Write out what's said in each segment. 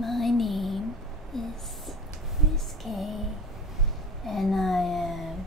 My name is Risque, and I am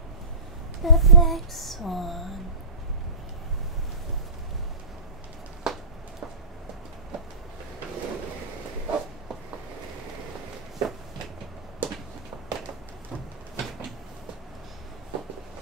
the Black Swan.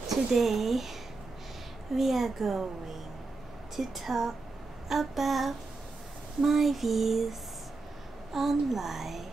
Today, we are going to talk about my views on life.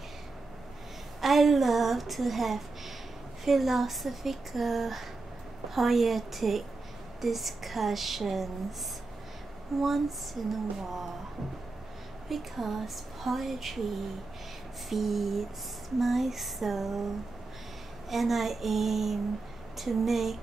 I love to have philosophical, poetic discussions once in a while because poetry feeds my soul and I aim to make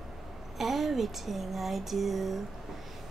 everything I do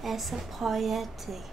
as a poetic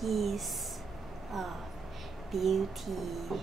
piece of beauty.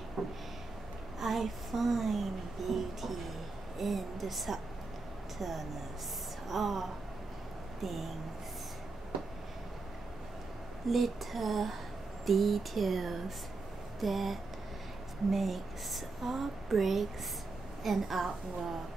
I find beauty in the subtleness of things, little details that makes or breaks an artwork.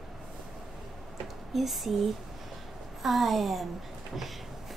You see, I am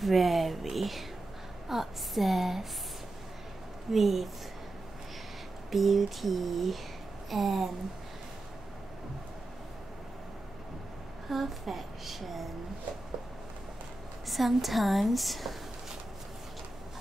very obsessed with beauty and perfection. Sometimes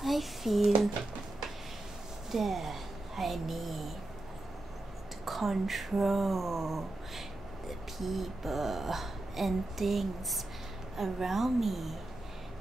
I feel that I need to control the people and things around me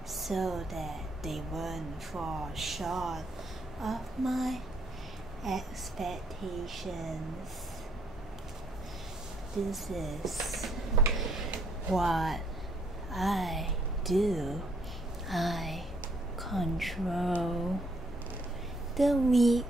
so that they won't fall short of my expectations. This is what I do. I control the weak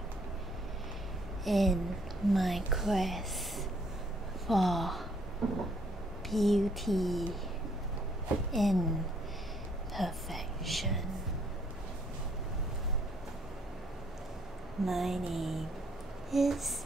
in my quest for beauty and perfection. My name is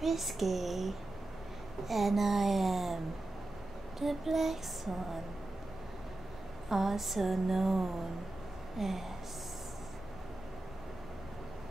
Risque, and I am the Black Swan, also known as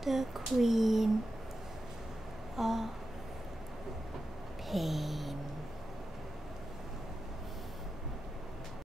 the Queen of Pain.